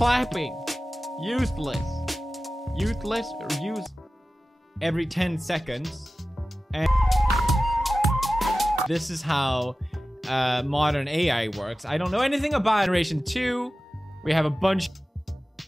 clapping. Useless. Useless use every 10 seconds. And this is how uh, modern AI works. I don't know anything about Generation 2. We have a bunch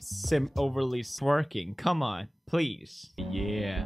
sim overly working. Come on, please. Yeah.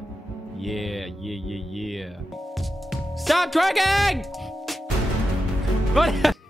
Yeah, yeah, yeah, yeah. Stop twerking! What?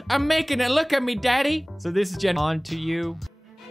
I'm making it. Look at me, daddy. So this is Gen on to you.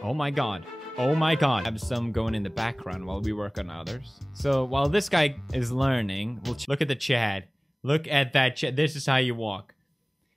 Oh my god. Oh my god. I have some going in the background while we work on others. So while this guy is learning, we'll look at the Chad. Look at that Chad. This is how you walk.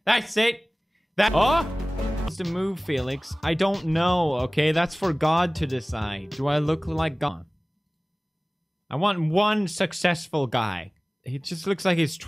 That's it. That- Oh! to move, Felix? I don't know, okay? That's for God to decide. Do I look like God? I want one successful guy. He just looks like he's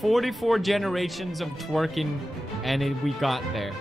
44 generations of twerking and it, we got there.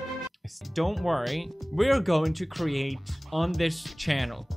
Don't worry. We're going to create on this channel.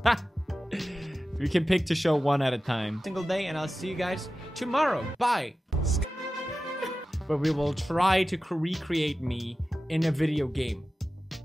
we can pick to show one at a time. Single day and I'll see you guys tomorrow. Bye. but we will try to recreate me in a video game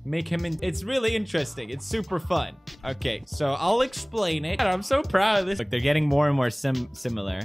make him in it's really interesting it's super fun okay so i'll explain it i'm so proud of this look they're getting more and more sim similar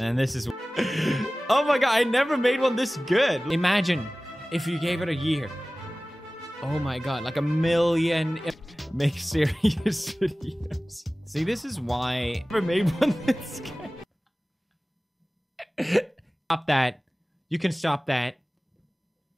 and this is oh my god i never made one this good imagine if you gave it a year oh my god like a million make serious videos see this is why i never made one this guy stop that you can stop that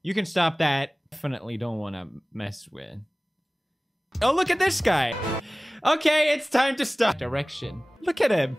you can stop that definitely don't want to mess with. Oh, look at this guy. Okay, it's time to stop. Direction. Look at him.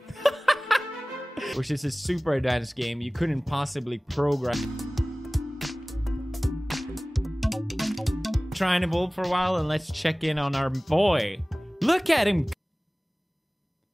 Which is a super advanced game. You couldn't possibly program. Try to evolve for a while and let's check in on our boy. Look at him.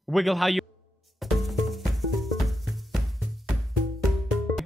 Wiggle how you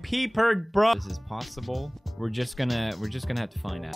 peepered, bro. This is possible. We're just gonna we're just gonna have to find out.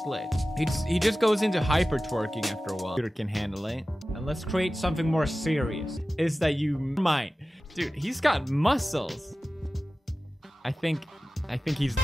He just, he just goes into hyper twerking after a while. Computer can handle it. And let's create something more serious. Is that you mind? Dude, he's got muscles. I think I think he's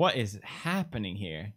What is happening here?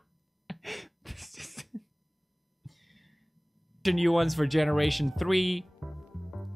the new ones for Generation 3.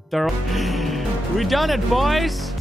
They're... We done it, boys!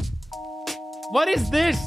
What is this?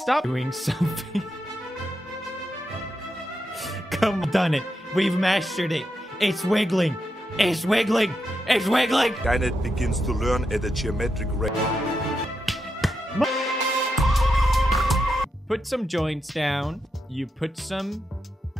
Stop doing something. Come on, done it. We've mastered it. It's wiggling. It's wiggling. It's wiggling. Skynet begins to learn at a geometric rate. Put some joints down. You put some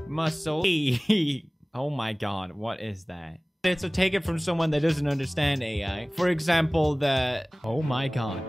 muscle. oh my god, what is that? So take it from someone that doesn't understand AI. For example, the... Oh my god.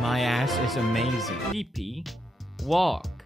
My ass is amazing. PP. Walk.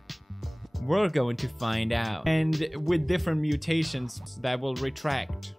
We're going to find out. And with different mutations that will retract.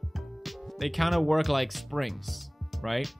They kind of work like springs, right?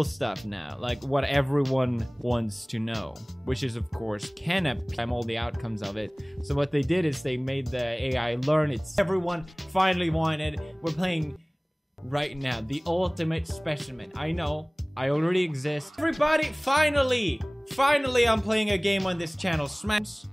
Stuff now, like what everyone wants to know, which is of course can I'm all the outcomes of it. So what they did is they made the AI learn it's everyone finally wanted. We're playing right now the ultimate specimen. I know I already exist. Everybody, finally, finally I'm playing a game on this channel. Smash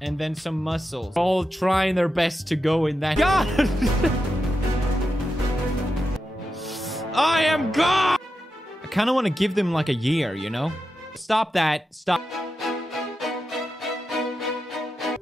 and then some muscles. All trying their best to go in that. God! I am God! Kind of want to give them like a year, you know? Stop that. Stop.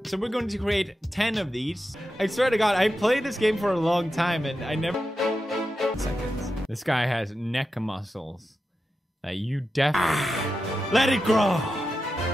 So we're going to create 10 of these. I swear to God, I played this game for a long time and I never... Seconds. This guy has neck muscles that you definitely... Ah! Let it grow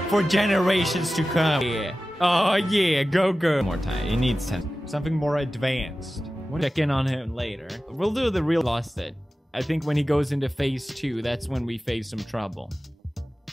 for generations to come. Yeah. Oh, yeah. Go, go. More time. He needs 10. Something more advanced. We'll check in on him later. We'll do the real lost it. I think when he goes into phase two, that's when we face some trouble.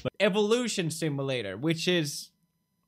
But Evolution Simulator, which is...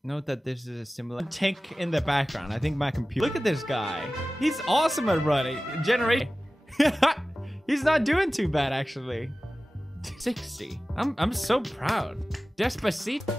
Note that this is a similar tick in the background. I think my computer... Look at this guy. He's awesome at running. Generation... He's not doing too bad, actually. 60. I'm, I'm so proud. Despacito.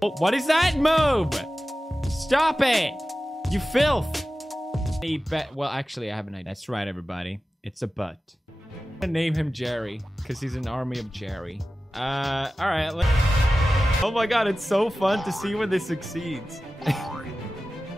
Oh, what is that move? Stop it. You filth. Well, actually, I have an idea. That's right, everybody. It's a butt gonna name him Jerry because he's an army of Jerry. Uh, all right. Oh my god, it's so fun to see when this succeeds.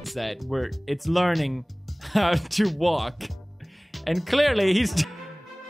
it's that we're it's learning how to walk, and clearly he's.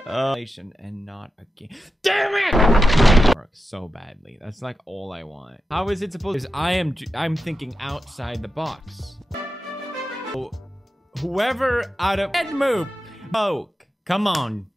Uh, and not a game. Damn it! Works so badly. That's like all I want. How is it supposed? I am I'm thinking outside the box. Whoever out of move. Oh, come on,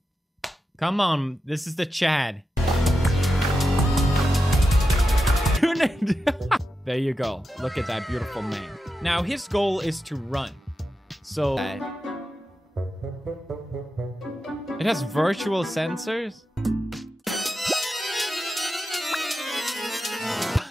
come on. This is the Chad. there you go. Look at that beautiful man. Now his goal is to run. So. It has virtual sensors?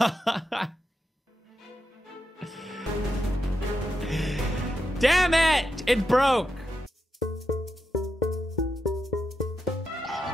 Damn it! It broke!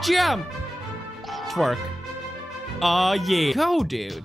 Jump! Twerk. Oh yeah. Go, dude.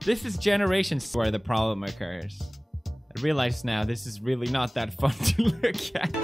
This is generations where the problem occurs. I realize now this is really not that fun to look at.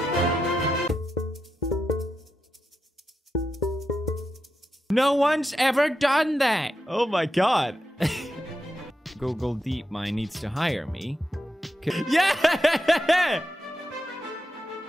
No one's ever done that. Oh my god. Google DeepMind needs to hire me. Yeah!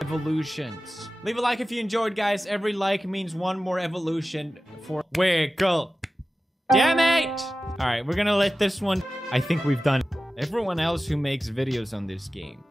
Evolutions. Leave a like if you enjoyed, guys. Every like means one more evolution for Wiggle. Damn it! All right, we're gonna let this one. I think we've done everyone else who makes videos on this game.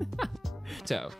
so,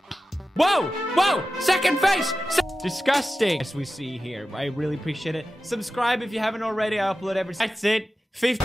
whoa, whoa, second face. Se Disgusting. As we see here, I really appreciate it. Subscribe if you haven't already. I upload every. That's it. 50.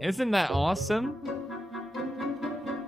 Isn't that awesome?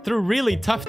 Through really tough.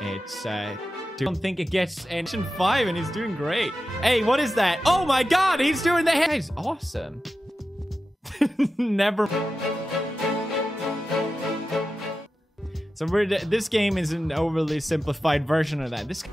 It's uh. I don't think it gets engine 5 and he's doing great. Hey, what is that? Oh my god, he's doing the He's awesome. Never. So this game is an overly simplified version of that. This,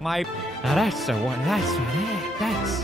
my, now that's the one. That's That's.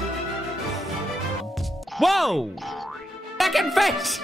Whoa! Second face.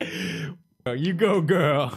Oh, you go, girl.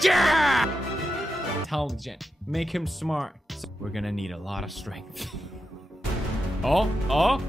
Yeah! Intelligent. Make him smart. We're gonna need a lot of strength. oh, oh.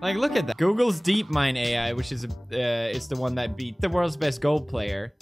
Like, look at that. Google's DeepMind AI, which is uh, is the one that beat the world's best Go player.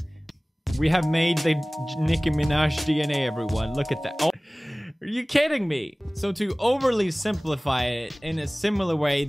We have made the Nicki Minaj DNA, everyone. Look at that. Oh, are you kidding me? So to overly simplify it in a similar way.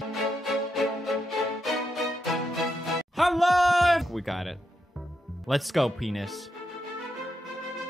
We got it. Let's go, penis.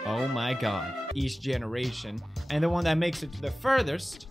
Oh my god. Each generation. And the one that makes it to the furthest.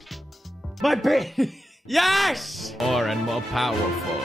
My penis! Yes! More and more powerful.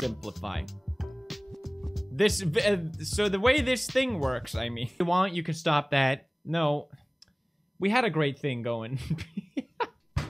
Simplify. This, uh, so the way this thing works, I mean, you want, you can stop that. No, we had a great thing going. All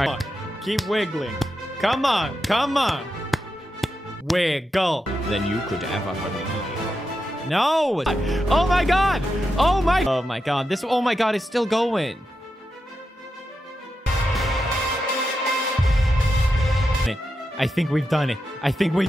right, keep wiggling. Come on, come on. Wiggle. Then you could ever believe. No! Oh my god! Oh my- Oh my god, this- Oh my god, it's still going. I think we've done it. I think we...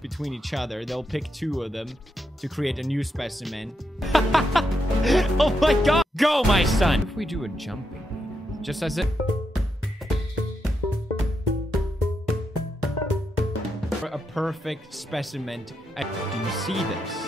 Between each other, they'll pick two of them to create a new specimen. oh my god! Go, my son! If we do a jumping, just as it... A perfect specimen. Do you see this?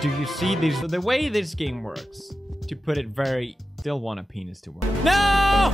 Do you see this? So the way this game works, to put it very still want a penis to work. No!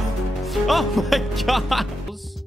Oh my god!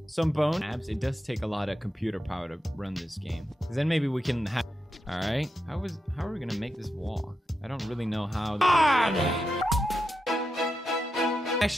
Some bone abs. It does take a lot of computer power to run this game. Then maybe we can have... Alright. How is... How are we gonna make this walk? I don't really know how... Ah!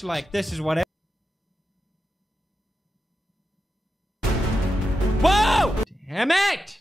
like this is what...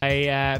I, uh...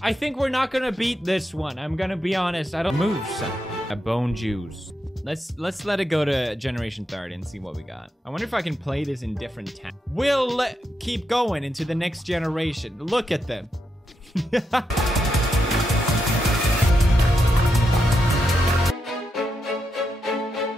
I think we're not gonna beat this one. I'm gonna be honest. I don't move, son. A bone juice. Let's let's let it go to generation 30 and see what we got. I wonder if I can play this in different time. We'll keep going into the next generation. Look at them.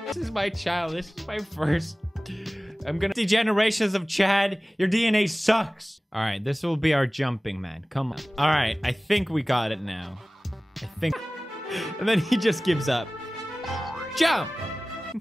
this is my child. This is my first. I'm gonna see generations of Chad. Your DNA sucks. All right, this will be our jumping man. Come on. All right, I think we got it now. I think. And then he just gives up. Jump!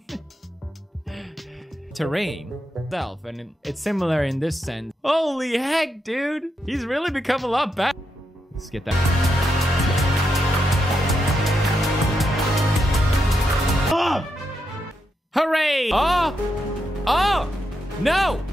Terrain itself, and it's similar in this sense. Holy heck, dude! He's really become a lot better. Let's get that. Oh! Hooray! Oh! Oh! No!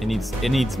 It needs. It needs.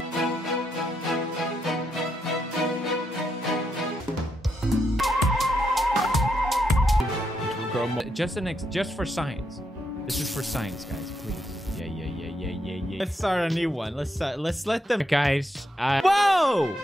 Just an ex just for science. This is for science, guys. Please. Yeah, yeah, yeah, yeah, yeah, yeah. Let's start a new one. Let's start. Let's let them guys. Uh, Whoa!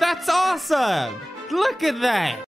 That's awesome! Look at that.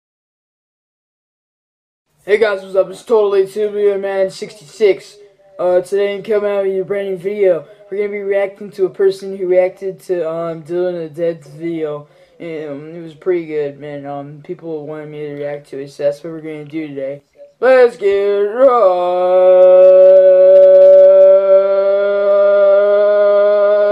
Hey guys, what's up? It's totally Tubular Man 66. Uh, today I'm coming out with a brand new video. We're gonna be reacting to a person who reacted to um Dylan the Dead's video. And, um, it was pretty good, man. Um, people wanted me to react to it, so that's what we're gonna do today. Let's get right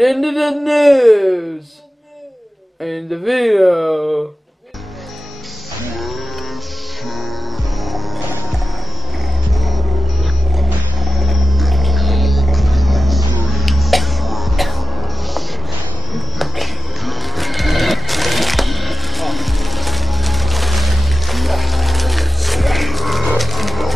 into the news and the video.